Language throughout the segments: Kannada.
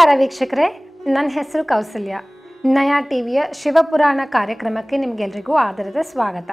ನಮಸ್ಕಾರ ವೀಕ್ಷಕರೇ. ನನ್ನ ಹೆಸರು ಕೌಸಲ್ಯ. ನಯಾ ಟಿವಿಯ ಶಿವಪುರಾಣ ಕಾರ್ಯಕ್ರಮಕ್ಕೆ ನಿಮಗೆಲ್ರಿಗೂ ಆದರದ ಸ್ವಾಗತ.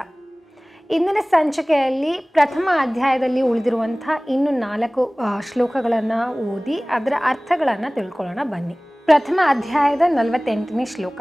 ಇಂದಿನ ಸಂಚಿಕೆಯಲ್ಲಿ ಪ್ರಥಮ ಅಧ್ಯಾಯದಲ್ಲಿ ಉಳಿದಿರುವಂಥ ಇನ್ನು ನಾಲ್ಕು ಶ್ಲೋಕಗಳನ್ನು ಓದಿ ಅದರ ಅರ್ಥಗಳನ್ನು ತಿಳ್ಕೊಳ್ಳೋಣ ಬನ್ನಿ. ಪ್ರಥಮ ಅಧ್ಯಾಯದ ನಲವತ್ತೆಂಟನೇ ಶ್ಲೋಕ.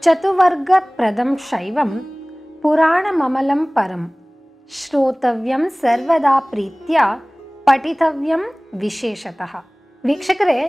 ಚತುವರ್ಗ ಪ್ರದಂ ಶೈವಂ ಪುರಾಣ ಮಮಲಂ ಪರಂ ಶ್ರೋತವ್ಯಂ ಸರ್ವದಾ ಪ್ರೀತ್ಯ ಪಠಿತವ್ಯಂ ವಿಶೇಷತಃ. ವೀಕ್ಷಕರೇ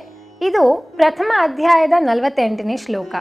ಇದು ಪ್ರಥಮ ಅಧ್ಯಾಯದ ನಲವತ್ತೆಂಟನೇ ಶ್ಲೋಕ.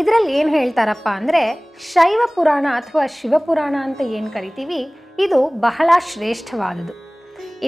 ಇದರಲ್ಲಿ ಏನು ಹೇಳ್ತಾರಪ್ಪ ಅಂದರೆ, ಶೈವ ಪುರಾಣ ಅಥವಾ ಶಿವಪುರಾಣ ಅಂತ ಏನು ಕರಿತೀವಿ, ಇದು ಬಹಳ ಶ್ರೇಷ್ಠವಾದುದು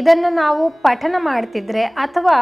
ಇದನ್ನು ನಾವು ಪಠನ ಮಾಡ್ತಿದ್ರೆ ಅಥವಾ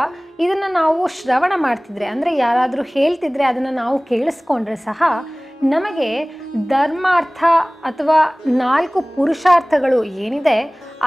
ಇದನ್ನು ನಾವು ಶ್ರವಣ ಮಾಡ್ತಿದ್ರೆ, ಅಂದರೆ ಯಾರಾದರೂ ಹೇಳ್ತಿದ್ರೆ ಅದನ್ನು ನಾವು ಕೇಳಿಸ್ಕೊಂಡ್ರೆ ಸಹ ನಮಗೆ ಧರ್ಮಾರ್ಥ ಅಥವಾ ನಾಲ್ಕು ಪುರುಷಾರ್ಥಗಳು ಏನಿದೆ,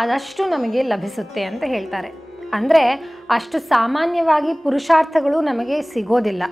ಅದಷ್ಟು ನಮಗೆ ಲಭಿಸುತ್ತೆ ಅಂತ ಹೇಳ್ತಾರೆ. ಅಂದರೆ ಅಷ್ಟು ಸಾಮಾನ್ಯವಾಗಿ ಪುರುಷಾರ್ಥಗಳು ನಮಗೆ ಸಿಗೋದಿಲ್ಲ.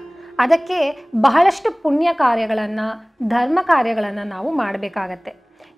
ಅದಕ್ಕೆ ಬಹಳಷ್ಟು ಪುಣ್ಯ ಕಾರ್ಯಗಳನ್ನು, ಧರ್ಮ ಕಾರ್ಯಗಳನ್ನು ನಾವು ಮಾಡಬೇಕಾಗತ್ತೆ.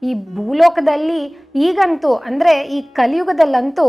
ಈ ಭೂಲೋಕದಲ್ಲಿ ಈಗಂತೂ ಅಂದರೆ ಈ ಕಲಿಯುಗದಲ್ಲಂತೂ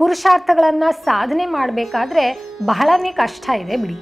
ಪುರುಷಾರ್ಥಗಳನ್ನು ಸಾಧನೆ ಮಾಡಬೇಕಾದ್ರೆ ಬಹಳನೇ ಕಷ್ಟ ಇದೆ ಬಿಡಿ.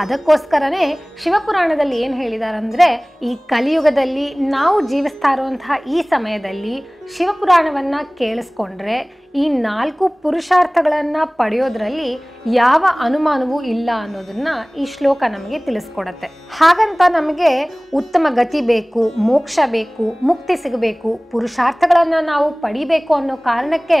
ಅದಕ್ಕೋಸ್ಕರನೇ ಶಿವಪುರಾಣದಲ್ಲಿ ಏನು ಹೇಳಿದಾರಂದರೆ, ಈ ಕಲಿಯುಗದಲ್ಲಿ ನಾವು ಜೀವಿಸ್ತಾ ಇರುವಂತಹ ಈ ಸಮಯದಲ್ಲಿ ಶಿವಪುರಾಣವನ್ನು ಕೇಳಿಸ್ಕೊಂಡ್ರೆ, ಈ ನಾಲ್ಕು ಪುರುಷಾರ್ಥಗಳನ್ನು ಪಡೆಯೋದ್ರಲ್ಲಿ ಯಾವ ಅನುಮಾನವೂ ಇಲ್ಲ ಅನ್ನೋದನ್ನ ಈ ಶ್ಲೋಕ ನಮಗೆ ತಿಳಿಸ್ಕೊಡತ್ತೆ. ಹಾಗಂತ ನಮಗೆ ಉತ್ತಮ ಗತಿ ಬೇಕು, ಮೋಕ್ಷ ಬೇಕು, ಮುಕ್ತಿ ಸಿಗಬೇಕು, ಪುರುಷಾರ್ಥಗಳನ್ನು ನಾವು ಪಡಿಬೇಕು ಅನ್ನೋ ಕಾರಣಕ್ಕೆ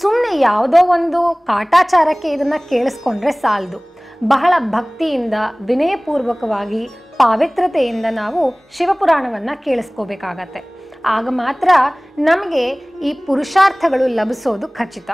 ಸುಮ್ಮನೆ ಯಾವುದೋ ಒಂದು ಕಾಟಾಚಾರಕ್ಕೆ ಇದನ್ನು ಕೇಳಿಸ್ಕೊಂಡ್ರೆ ಸಾಲದು. ಬಹಳ ಭಕ್ತಿಯಿಂದ, ವಿನಯಪೂರ್ವಕವಾಗಿ ಪಾವಿತ್ರತೆಯಿಂದ ನಾವು ಶಿವಪುರಾಣವನ್ನು ಕೇಳಿಸ್ಕೋಬೇಕಾಗತ್ತೆ. ಆಗ ಮಾತ್ರ ನಮಗೆ ಈ ಪುರುಷಾರ್ಥಗಳು ಲಭಿಸೋದು ಖಚಿತ.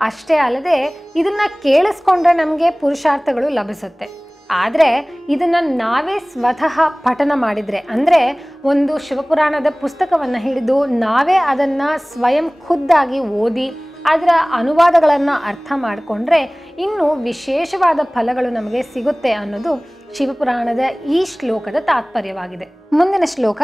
ಅಷ್ಟೇ ಅಲ್ಲದೆ, ಇದನ್ನು ಕೇಳಿಸ್ಕೊಂಡ್ರೆ ನಮಗೆ ಪುರುಷಾರ್ಥಗಳು ಲಭಿಸುತ್ತೆ. ಆದರೆ, ಇದನ್ನು ನಾವೇ ಸ್ವತಃ ಪಠನ ಮಾಡಿದರೆ, ಅಂದರೆ ಒಂದು ಶಿವಪುರಾಣದ ಪುಸ್ತಕವನ್ನು ಹಿಡಿದು ನಾವೇ ಅದನ್ನು ಸ್ವಯಂ ಖುದ್ದಾಗಿ ಓದಿ ಅದರ ಅನುವಾದಗಳನ್ನು ಅರ್ಥ ಮಾಡಿಕೊಂಡ್ರೆ ಇನ್ನೂ ವಿಶೇಷವಾದ ಫಲಗಳು ನಮಗೆ ಸಿಗುತ್ತೆ ಅನ್ನೋದು ಶಿವಪುರಾಣದ ಈ ಶ್ಲೋಕದ ತಾತ್ಪರ್ಯವಾಗಿದೆ. ಮುಂದಿನ ಶ್ಲೋಕ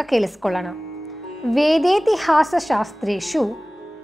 ಕೇಳಿಸ್ಕೊಳ್ಳೋಣ. ವೇದೇತಿಹಾಸ ಶಾಸ್ತ್ರೇಶು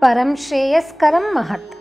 ಪರಂ ಶ್ರೇಯಸ್ಕರಂ ಮಹತ್.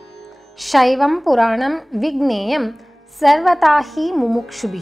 ಶೈವಂ ಪುರಾಣಂ ವಿಜ್ಞೇಯಂ ಸರ್ವತಾಹಿ ಮುಮುಕ್ಷುಭಿ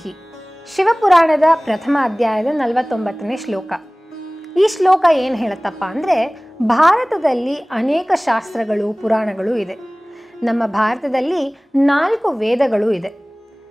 ಶಿವಪುರಾಣದ ಪ್ರಥಮ ಅಧ್ಯಾಯದ ನಲವತ್ತೊಂಬತ್ತನೇ ಶ್ಲೋಕ. ಈ ಶ್ಲೋಕ ಏನು ಹೇಳುತ್ತಪ್ಪ ಅಂದರೆ ಭಾರತದಲ್ಲಿ ಅನೇಕ ಶಾಸ್ತ್ರಗಳು, ಪುರಾಣಗಳು ಇದೆ. ನಮ್ಮ ಭಾರತದಲ್ಲಿ ನಾಲ್ಕು ವೇದಗಳು ಇದೆ.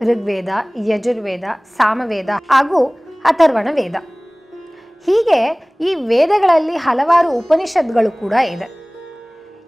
ಋಗ್ವೇದ, ಯಜುರ್ವೇದ, ಸಾಮವೇದ ಹಾಗೂ ಅಥರ್ವಣ ವೇದ ಹೀಗೆ ಈ ವೇದಗಳಲ್ಲಿ ಹಲವಾರು ಉಪನಿಷತ್ಗಳು ಕೂಡ ಇದೆ.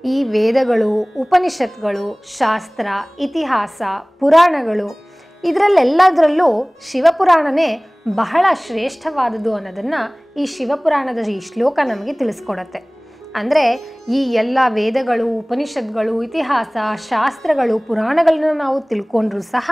ಈ ವೇದಗಳು, ಉಪನಿಷತ್ಗಳು, ಶಾಸ್ತ್ರ, ಇತಿಹಾಸ, ಪುರಾಣಗಳು ಇದರಲ್ಲೆಲ್ಲದರಲ್ಲೂ ಶಿವಪುರಾಣನೇ ಬಹಳ ಶ್ರೇಷ್ಠವಾದುದು ಅನ್ನೋದನ್ನು ಈ ಶಿವಪುರಾಣದ ಈ ಶ್ಲೋಕ ನಮಗೆ ತಿಳಿಸ್ಕೊಡತ್ತೆ. ಅಂದರೆ ಈ ಎಲ್ಲ ವೇದಗಳು ಉಪನಿಷತ್ಗಳು ಇತಿಹಾಸ, ಶಾಸ್ತ್ರಗಳು, ಪುರಾಣಗಳನ್ನ ನಾವು ತಿಳ್ಕೊಂಡ್ರೂ ಸಹ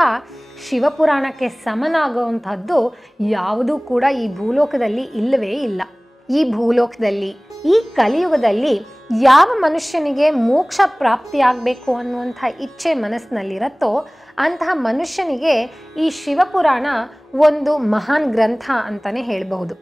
ಶಿವಪುರಾಣಕ್ಕೆ ಸಮನಾಗುವಂಥದ್ದು ಯಾವುದೂ ಕೂಡ ಈ ಭೂಲೋಕದಲ್ಲಿ ಇಲ್ಲವೇ ಇಲ್ಲ. ಈ ಭೂಲೋಕದಲ್ಲಿ, ಈ ಕಲಿಯುಗದಲ್ಲಿ ಯಾವ ಮನುಷ್ಯನಿಗೆ ಮೋಕ್ಷ ಪ್ರಾಪ್ತಿಯಾಗಬೇಕು ಅನ್ನುವಂಥ ಇಚ್ಛೆ ಮನಸ್ಸಿನಲ್ಲಿರತ್ತೋ ಅಂತಹ ಮನುಷ್ಯನಿಗೆ ಈ ಶಿವಪುರಾಣ ಒಂದು ಮಹಾನ್ ಗ್ರಂಥ ಅಂತಲೇ ಹೇಳಬಹುದು.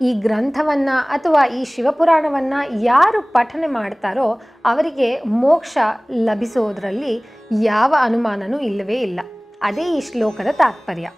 ಈ ಗ್ರಂಥವನ್ನು ಅಥವಾ ಈ ಶಿವಪುರಾಣವನ್ನು ಯಾರು ಪಠನೆ ಮಾಡ್ತಾರೋ ಅವರಿಗೆ ಮೋಕ್ಷ ಲಭಿಸೋದ್ರಲ್ಲಿ ಯಾವ ಅನುಮಾನನೂ ಇಲ್ಲವೇ ಇಲ್ಲ. ಅದೇ ಈ ಶ್ಲೋಕದ ತಾತ್ಪರ್ಯ.